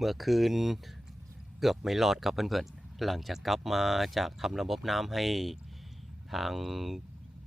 เมื่อคืนเกือบไม่รอดครับเพื่อนๆ หลังจากกลับมาจากทำระบบน้ำให้ทาง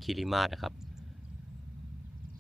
คิริมาศนะครับ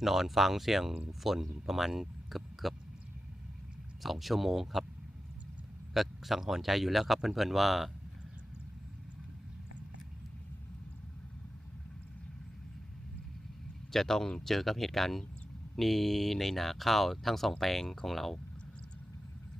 นอนฟังเสียงฝนประมาณเกือบเกือบสองชั่วโมงครับ ก็สังหรณ์ใจอยู่แล้วครับเพื่อนๆว่า จะต้องเจอกับเหตุการณ์นี้ในนาข้าวทั้งสองแปลงของเรา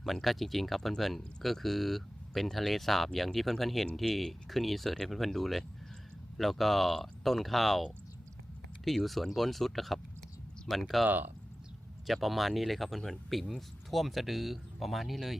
มันก็จริง ๆ ครับเพื่อนๆ ก็คือเป็นทะเลสาบอย่างที่เพื่อนๆเห็นที่ขึ้นอินเสิร์ตให้เพื่อนๆดูเลย แล้วก็ต้นข้าวที่อยู่สวนบนสุดนะครับ มันก็จะประมาณนี้เลยครับเพื่อนๆปิ๋มท่วมสะดือประมาณนี้เลย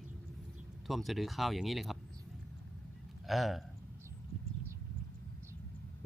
ท่วมสะดือข้าวอย่างนี้เลยครับอ่า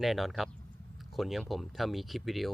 แน่นอนครับ คนอย่างผมถ้ามีคลิปวิดีโอ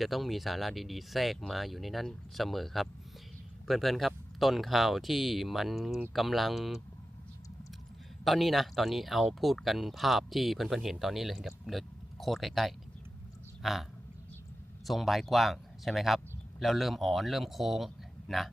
จะต้องมีสาระดีๆ แทรกมาอยู่ในนั้นเสมอครับ เพื่อนๆครับ ต้นข้าวที่มันกำลัง ตอนนี้นะ ตอนนี้เอาพูดกันภาพที่เพื่อนๆเห็นตอนนี้เลย เดี๋ยวเดี๋ยวโคตรใกล้ๆอ่า ทรงใบกว้างใช่ไหมครับ แล้วเริ่มอ่อนเริ่มโค้งนะ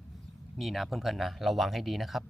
นี่นะเพื่อนๆนะ ระวังให้ดีนะครับ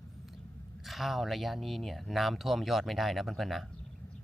ข้าวระยะนี้เนี่ยน้ำท่วมยอดไม่ได้นะเพื่อนๆนะ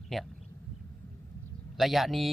เนี่ยระยะนี้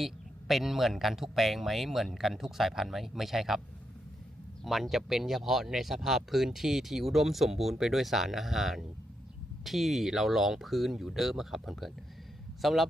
เป็นเหมือนกันทุกแปลงไหมเหมือนกันทุกสายพันธุ์ไหมไม่ใช่ครับ มันจะเป็นเฉพาะในสภาพพื้นที่ที่อุดมสมบูรณ์ไปด้วยสารอาหาร ที่เราลองพื้นอยู่เดิมครับเพื่อนๆสำหรับ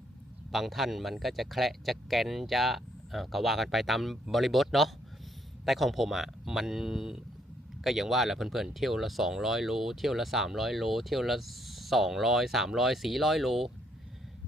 บางท่านมันก็จะแคระจะแกนจะก็ว่ากันไปตามบริบทเนาะแต่ของผมอะมันก็อย่างว่าแหละเพื่อนๆเที่ยวละ 200 โล เที่ยวละ 300 โล เที่ยวละ 200 300 400 โล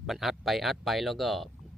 มันอัดไปอัดไปแล้วก็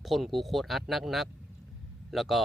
พ่นกูโคตรอัดนักๆแล้วก็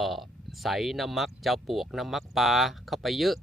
ใส่น้ำมักเจ้าปวกน้ำมักปลาเข้าไปเยอะ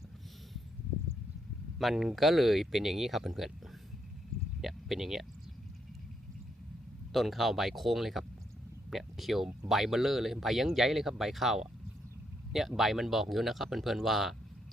มันก็เลยเป็นอย่างนี้ครับเพื่อนๆเนี่ยเป็นอย่างเงี้ยต้นข้าวใบโค้งเลยครับเนี่ยเขียวใบเบลเลอร์เลยใบยังใหญ่เลยครับใบข้าวอะเนี่ยใบมันบอกอยู่นะครับเพื่อนๆว่า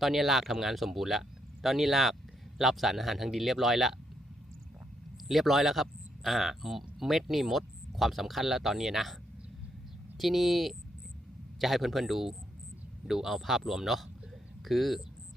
ตอนนี้รากทำงานสมบูรณ์แล้ว ตอนนี้รากรับสารอาหารทางดินเรียบร้อยแล้วเรียบร้อยแล้วครับ อ่า เม็ดนี่มดความสำคัญแล้วตอนนี้นะ ที่นี่ จะให้เพื่อนๆดูดูเอาภาพรวมเนาะคือ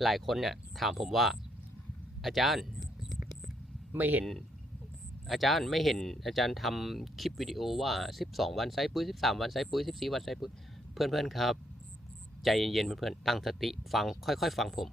หลายคนเนี่ยถามผมว่า อาจารย์ไม่เห็นอาจารย์ไม่เห็นอาจารย์ทำคลิปวิดีโอว่า 12 วันใส่ปุ๋ย 13 วันใส่ปุ๋ย 14 วันใส่ปุ๋ยเพื่อนๆครับ ใจเย็นๆเพื่อนๆตั้งสติฟังค่อยๆ ฟังผม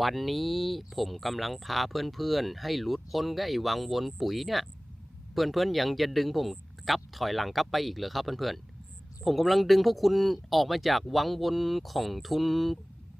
วันนี้ผมกำลังพาเพื่อนๆ ให้หลุดพ้นกับไอ้วังวนปุ๋ยเนี่ย เพื่อนๆยังจะดึงผมกลับถอยหลังกลับไปอีกเหรอครับเพื่อนๆ ผมกำลังดึงพวกคุณออกมาจากวังวนของทุน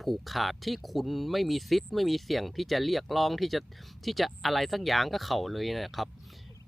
ผูกขาดที่คุณไม่มีซิทธิ์ไม่มีเสี่ยงที่จะเรียกร้องที่จะที่จะอะไรสักอย่างก็เข่าเลยนะครับ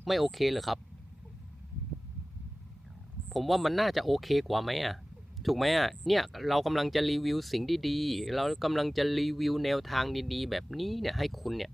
ไม่โอเคเหรอครับ ผมว่ามันน่าจะโอเคกว่าไหมอะถูกไหมอะเนี่ยเรากำลังจะรีวิวสิ่งดีๆ เรากำลังจะรีวิวแนวทางดีๆ แบบนี้เนี่ยให้คุณเนี่ย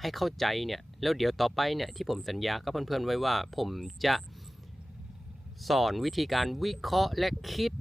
ให้เข้าใจเนี่ยแล้วเดี๋ยวต่อไปเนี่ยที่ผมสัญญากับเพื่อนๆไว้ว่า ผมจะ สอนวิธีการวิเคราะห์และคิด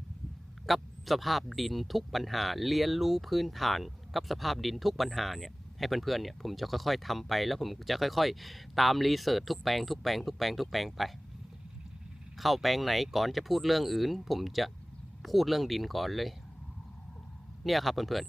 กับสภาพดินทุกปัญหา เรียนรู้พื้นฐานกับสภาพดินทุกปัญหาเนี่ยให้เพื่อนๆเนี่ยผมจะค่อยๆทำไปแล้วผมจะค่อยๆ ตามรีเสิร์ชทุกแปลงทุกแปลงทุกแปลงทุกแปลงไป เข้าแปลงไหนก่อนจะพูดเรื่องอื่น ผมจะพูดเรื่องดินก่อนเลย เนี่ยครับเพื่อน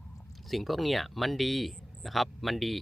ๆสิ่งพวกเนี้ยมันดีนะครับ มันดี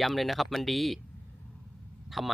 ย้ำเลยนะครับมันดีทำไม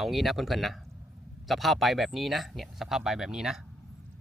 เอางี้นะเพื่อนๆนะสภาพใบแบบนี้นะเนี่ยสภาพใบแบบนี้นะ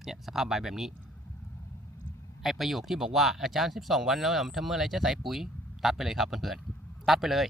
เนี่ยสภาพใบแบบนี้ ไอประโยคที่บอกว่าอาจารย์ 12 วันแล้วทำเมื่อไรจะใส่ปุ๋ย ตัดไปเลยครับเพื่อนๆตัดไปเลย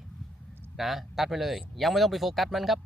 นะตัดไปเลย ยังไม่ต้องไปโฟกัสมันครับ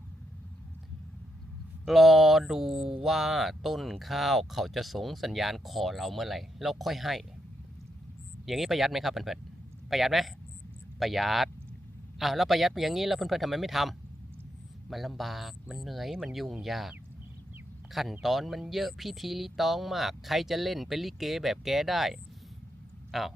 รอดูว่าต้นข้าวเขาจะส่งสัญญาณขอเราเมื่อไหร่เราค่อยให้ อย่างนี้ประหยัดไหมครับเพื่อนๆประหยัดไหมประหยัดอะแล้วประหยัดอย่างนี้แล้วเพื่อนๆทำไมไม่ทำ มันลำบาก มันเหนื่อย มันยุ่งยาก ขั้นตอนมันเยอะพิธีรีตองมาก ใครจะเล่นเป็นลิเกแบบแกได้ อ้าว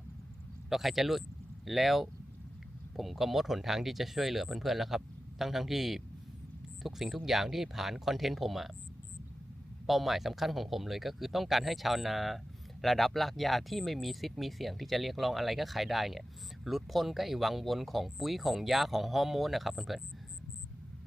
แล้วใครจะรู้ แล้วผมก็มดหนทางที่จะช่วยเหลือเพื่อนๆแล้วครับ ทั้งทั้งที่ทุกสิ่งทุกอย่างที่ผ่านคอนเทนต์ผมอะเป้าหมายสำคัญของผมเลยก็คือต้องการให้ชาวนาระดับรากหญ้าที่ไม่มีสิทมีเสียงที่จะเรียกร้องอะไรก็ขายได้เนี่ยหลุดพ้นก็ไอ้วังวนของปุ๋ยของยาของฮอร์โมนนะครับเพื่อนๆ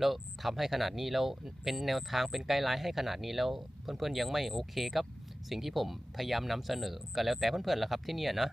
แล้วทำให้ขนาดนี้แล้วเป็นแนวทางเป็นไกด์ไลน์ให้ขนาดนี้แล้วเพื่อนๆยังไม่โอเคกับสิ่งที่ผมพยายามนำเสนอก็แล้วแต่เพื่อนๆละครับที่เนี่ยนะ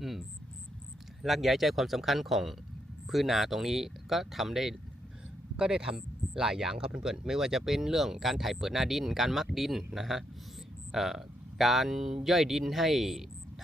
อืมรักย้ายใจความสำคัญของพื้นนาตรงนี้ก็ทำได้ก็ได้ทำหลายอย่างครับเพื่อนๆไม่ว่าจะเป็นเรื่องการถ่ายเปิดหน้าดิน การมักดินนะฮะการย่อยดินให้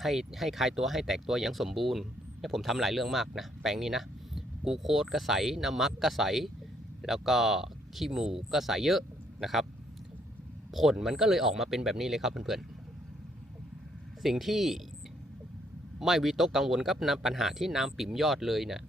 ให้ให้คลายตัวให้แตกตัวอย่างสมบูรณ์เนี่ยผมทำหลายเรื่องมากนะแปลงนี้นะกูโคดก็ใสน้ำมักก็ใส แล้วก็ขี้หมูก็ใสเยอะนะครับ ผลมันก็เลยออกมาเป็นแบบนี้เลยครับเพื่อนๆ สิ่งที่ไม่วิตกกังวลกับนปัญหาที่น้ำปิ่มยอดเลยเนะี่ย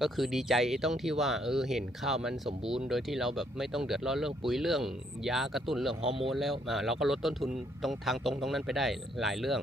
ก็คือดีใจต้องที่ว่าเออเห็นข้าวมันสมบูรณ์โดยที่เราแบบไม่ต้องเดือดร้อนเรื่องปุ๋ยเรื่องยากระตุ้นเรื่องฮอร์โมนแล้วอ่าเราก็ลดต้นทุนตรงทางตรงตรงนั้นไปได้หลายเรื่อง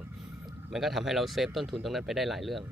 มันก็ทำให้เราเซฟต้นทุนตรงนั้นไปได้หลายเรื่อง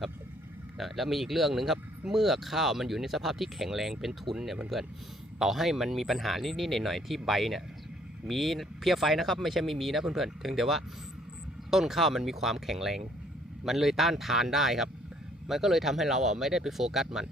ครับอ่าแล้วมีอีกเรื่องหนึ่งครับ เมื่อข้าวมันอยู่ในสภาพที่แข็งแรงเป็นทุนเนี่ยเพื่อนๆต่อให้มันมีปัญหานิดๆหน่อยๆที่ใบเนี่ยมีเพี้ยไฟนะครับ ไม่ใช่ไม่มีนะเพื่อนๆเพียงแต่ว่าต้นข้าวมันมีความแข็งแรง มันเลยต้านทานได้ครับ มันก็เลยทำให้เราอะไม่ได้ไปโฟกัสมัน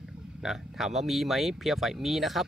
นะถามว่ามีไหมเพี้ยไฟมีนะครับ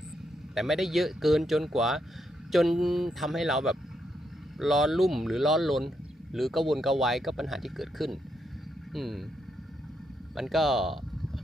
แต่ไม่ได้เยอะเกินจนกว่า จนทำให้เราแบบร้อนลุ่มหรือร้อนลน หรือกระวนกระวายก็ปัญหาที่เกิดขึ้น อืมมันก็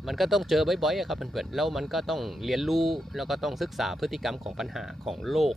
มันก็ต้องเจอบ่อยๆครับเพื่อนๆแล้วมันก็ต้องเรียนรู้แล้วก็ต้องศึกษาพฤติกรรมของปัญหาของโลก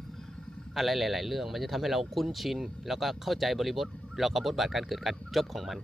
อะไรหลาย ๆ เรื่อง มันจะทำให้เราคุ้นชิน แล้วก็เข้าใจบริบทแล้วก็บทบาทการเกิดการจบของมัน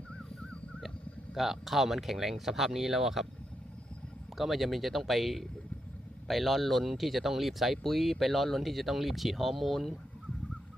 ก็เข้ามันแข็งแรงสภาพนี้แล้วครับ ก็ไม่จำเป็นจะต้องไปไปร้อนลนที่จะต้องรีบใส่ปุ๋ย ไปร้อนลนที่จะต้องรีบฉีดฮอร์โมน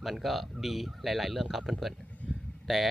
มันก็ดีหลาย ๆ เรื่องครับเพื่อนๆแต่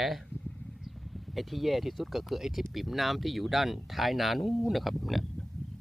อ้ที่แย่ที่สุดก็คือไอ้ที่ปิ่มน้ำที่อยู่ด้านท้ายนานู้นนะครับเนี่ย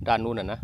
ด้านนู้นน่ะนะ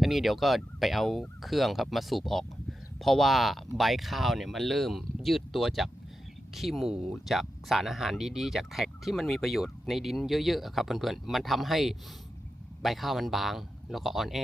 อันนี้เดี๋ยวก็ไปเอาเครื่องครับมาสูบออก เพราะว่าใบข้าวเนี่ยมันเริ่มยืดตัวจากขี้หมูจากสารอาหารดีๆ จากแท็กที่มันมีประโยชน์ในดินเยอะๆครับเพื่อนๆมันทำให้ใบข้าวมันบาง แล้วก็อ่อนแอ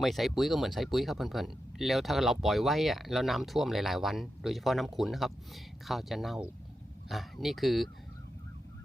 ไม่ใส่ปุ๋ยก็เหมือนใส่ปุ๋ยครับเพื่อนๆแล้วถ้าเราปล่อยไว้อะแล้วน้ำท่วมหลาย ๆ วัน โดยเฉพาะน้ำขุนนะครับ ข้าวจะเน่าอะนี่คือ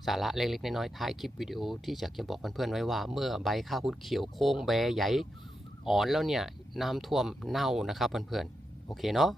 สาระเล็กๆ น้อยๆท้ายคลิปวิดีโอที่จะจะบอกเพื่อนๆไว้ว่า เมื่อใบข้าวพุดเขียวโค้งแบใหญ่อ่อนแล้วเนี่ยน้ำท่วมเน่านะครับเพื่อนๆโอเคเนาะ